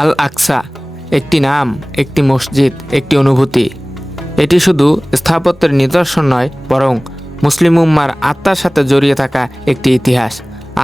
আল আকসা একটি নাম, একটি মসজিদ, একটি অনুভূতি। এটি শুধু স্থাপত্যের নিদর্শন নয়, বরং মুসলিম উম্মার আত্মার সাথে জড়িয়ে থাকা একটি ইতিহাস।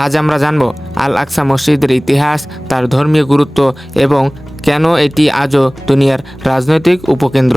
আজ আমরা জানব আল আকসা মসজিদের ইতিহাস, তার ধর্মীয় গুরুত্ব এবং কেন এটি আজও দুনিয়ার রাজনৈতিক উপকেন্দ্র।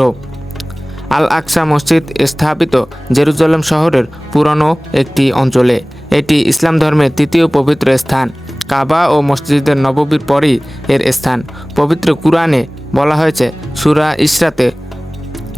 আল আকসা মসজিদ স্থাপিত জেরুজালেম শহরের পুরনো একটি অঞ্চলে। এটি ইসলাম ধর্মের তৃতীয় পবিত্র স্থান। কাবা ও মসজিদের নববীর পরই এর স্থান। পবিত্র কুরআনে বলা হয়েছে, সুরা ইসরাতে,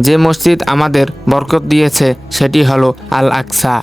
যে মসজিদ আমাদের বরকত দিয়েছে, সেটি হলো আল আকসা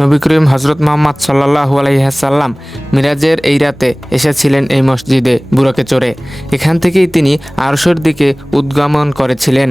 নবী করিম হজরত মোহাম্মদ সাল্লাহু আলাইসাল্লাম মিরাজের এই রাতে এসেছিলেন এই মসজিদে বুড়োকে চড়ে। এখান থেকেই তিনি আরশের দিকে উদ্গমন করেছিলেন।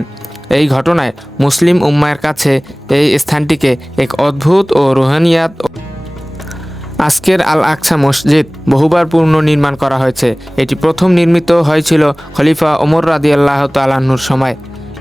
এই ঘটনায় মুসলিম উম্মায়ের কাছে এই স্থানটিকে এক অদ্ভুত ও রোহানিয়াত আজকের আল আকসা মসজিদ বহুবার পুনর্নির্মাণ করা হয়েছে। এটি প্রথম নির্মিত হয়েছিল খলিফা ওমর রাদি আল্লাহ তালাহুর সময়।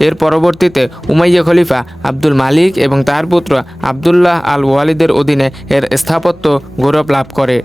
এর পরবর্তীতে উমাইয়া খলিফা আব্দুল মালিক এবং তার পুত্র আবদুল্লাহ আল ওয়ালিদের অধীনে এর স্থাপত্য গৌরব লাভ করে।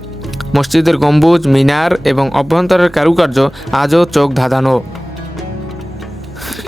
মসজিদের গম্বুজ, মিনার এবং অভ্যন্তরের কারুকার্য আজও চোখ ধাঁধানো।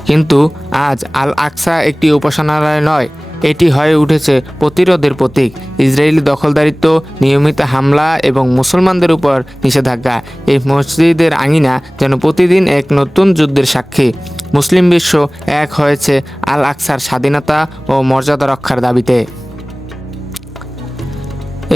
কিন্তু আজ আল আকসা একটি উপাসনালয় নয় এটি হয়ে উঠেছে প্রতিরোধের প্রতীক। ইসরায়েলি দখলদারিত্ব, নিয়মিত হামলা এবং মুসলমানদের উপর নিষেধাজ্ঞা। এই মসজিদের আঙিনা যেন প্রতিদিন এক নতুন যুদ্ধের সাক্ষী। মুসলিম বিশ্ব এক হয়েছে আল আকসার স্বাধীনতা ও মর্যাদা রক্ষার দাবিতে।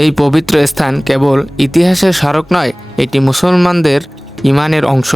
এই পবিত্র স্থান কেবল ইতিহাসের স্মারক নয়, এটি মুসলমানদের ইমানের অংশ।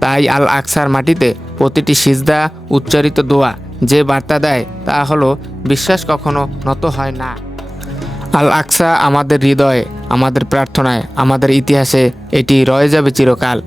তাই আল আকসার মাটিতে প্রতিটি সিজদা, উচ্চারিত দোয়া যে বার্তা দেয় তা হলো, বিশ্বাস কখনো নত হয় না। আল আকসা আমাদের হৃদয়ে, আমাদের প্রার্থনায়, আমাদের ইতিহাসে এটি রয়ে যাবে চিরকাল।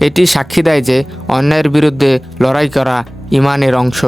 এটি সাক্ষী দেয় যে অন্যায়ের বিরুদ্ধে লড়াই করা ইমানের অংশ।